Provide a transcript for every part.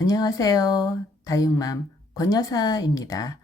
안녕하세요. 다육맘 권여사입니다.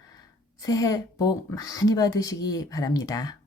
새해 복 많이 받으시기 바랍니다.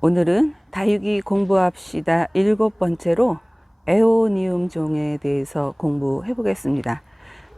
오늘은 다육이 공부합시다 일곱 번째로 에오니움 종에 대해서 공부해 보겠습니다.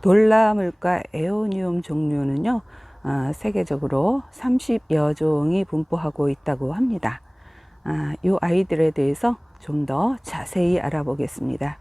돌나물과 에오니움 종류는요, 아, 세계적으로 30여 종이 분포하고 있다고 합니다. 아, 이 아이들에 대해서 좀 더 자세히 알아보겠습니다.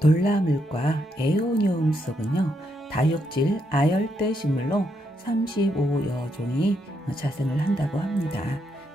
돌나물과 에오니움 속은요, 다육질 아열대 식물로 35여 종이 자생을 한다고 합니다.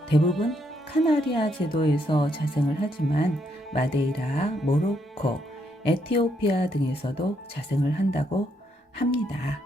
대부분 카나리아 제도에서 자생을 하지만 마데이라, 모로코, 에티오피아 등에서도 자생을 한다고 합니다.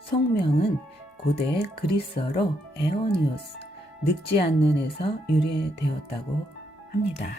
속명은 고대 그리스어로 에오니오스, 늙지 않는에서 유래되었다고 합니다.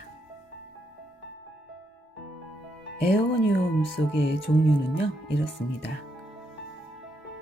에오니움 속의 종류는요, 이렇습니다.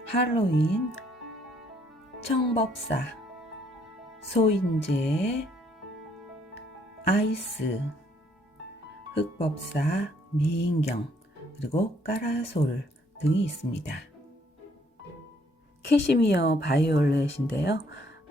할로윈, 청법사, 소인재, 아이스, 흑법사, 미인경, 그리고 까라솔 등이 있습니다. 캐시미어 바이올렛인데요.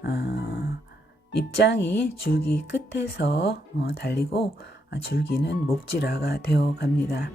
어, 입장이 줄기 끝에서 어, 달리고 아, 줄기는 목질화가 되어 갑니다.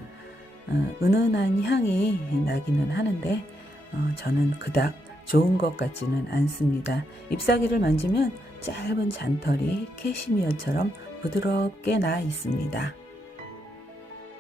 어, 은은한 향이 나기는 하는데 어, 저는 그닥 좋은 것 같지는 않습니다. 잎사귀를 만지면 짧은 잔털이 캐시미어처럼 부드럽게 나 있습니다.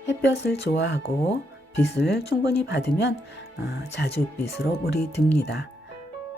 햇볕을 좋아하고 빛을 충분히 받으면 어, 자줏빛으로 물이 듭니다.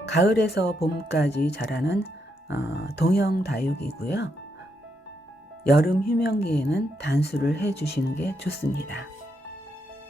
가을에서 봄까지 자라는 어, 동형 다육이고요. 여름 휴명기에는 단수를 해주시는 게 좋습니다.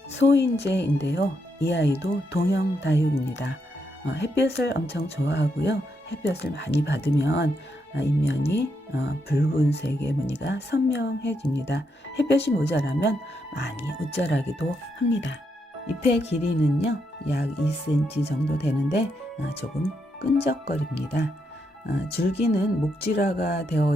소인재인데요. 이 아이도 동형 다육입니다. 어, 햇볕을 엄청 좋아하고요. 햇볕을 많이 받으면 아, 잎면이 어, 붉은색의 무늬가 선명해집니다. 햇볕이 모자라면 많이 웃자라기도 합니다. 잎의 길이는요, 약 2cm 정도 되는데 어, 조금 끈적거립니다. 어, 줄기는 목질화가 되어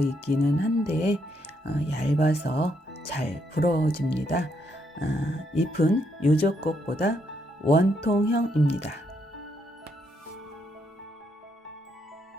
있기는 한데 어, 얇아서 잘 부러집니다. 어, 잎은 유적꽃보다 원통형입니다.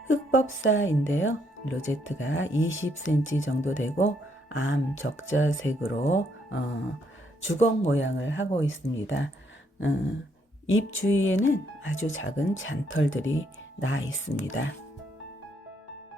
흑법사인데요. 로제트가 20cm 정도 되고 암 적자색으로 어, 주걱 모양을 하고 있습니다. 어, 잎 주위에는 아주 작은 잔털들이 나 있습니다.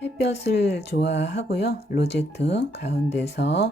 햇볕을 좋아하고요. 로제트 가운데서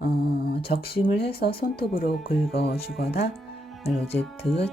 어, 적심을 해서 손톱으로 긁어주거나 로제트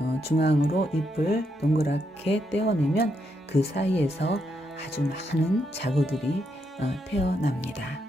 어, 중앙으로 잎을 동그랗게 떼어내면 그 사이에서 아주 많은 자구들이 어, 태어납니다.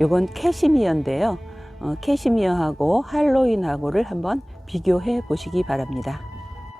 요건 캐시미어인데요. 어, 캐시미어하고 할로윈하고를 한번 비교해 보시기 바랍니다.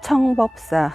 청법사,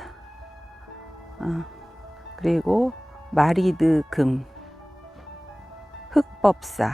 어, 그리고 마리드 금, 흑법사.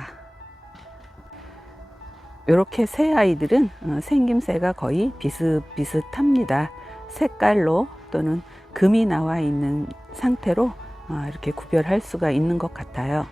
이렇게 세 아이들은 어, 생김새가 거의 비슷비슷합니다. 색깔로 또는 금이 나와 있는 상태로 어, 이렇게 구별할 수가 있는 것 같아요.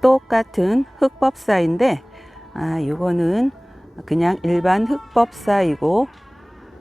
똑같은 흑법사인데, 아, 요거는 그냥 일반 흑법사이고,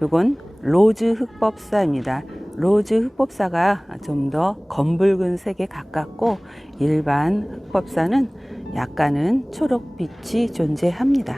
요건 로즈 흑법사입니다. 로즈 흑법사가 좀 더 검붉은 색에 가깝고, 일반 흑법사는 약간은 초록빛이 존재합니다.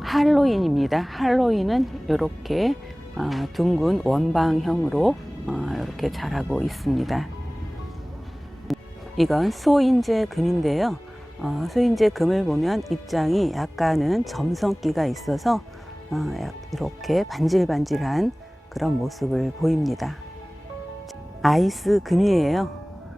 할로윈입니다. 할로윈은 이렇게 어, 둥근 원방형으로 어, 이렇게 자라고 있습니다. 이건 소인재 금인데요. 어, 소인재 금을 보면 입장이 약간은 점성기가 있어서 어, 약- 이렇게 반질반질한 그런 모습을 보입니다. 아이스 금이에요.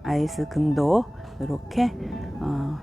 아이스 금도 이렇게 어,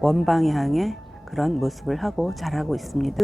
원방향의 그런 모습을 하고 자라고 있습니다.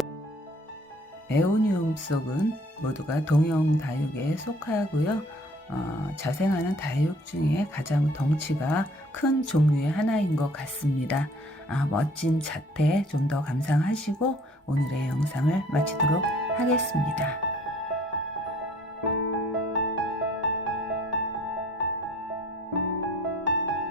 에오니움 속은 모두가 동형 다육에 속하고요. 어, 자생하는 다육 중에 가장 덩치가 큰 종류의 하나인 것 같습니다. 아, 멋진 자태 좀 더 감상하시고 오늘의 영상을 마치도록 하겠습니다.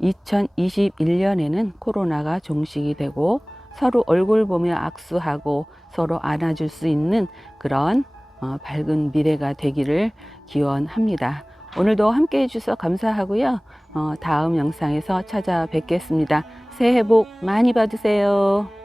2021년에는 코로나가 종식이 되고 서로 얼굴 보며 악수하고 서로 안아줄 수 있는 그런 어, 밝은 미래가 되기를 기원합니다. 오늘도 함께 해주셔서 감사하고요. 어, 다음 영상에서 찾아뵙겠습니다. 새해 복 많이 받으세요.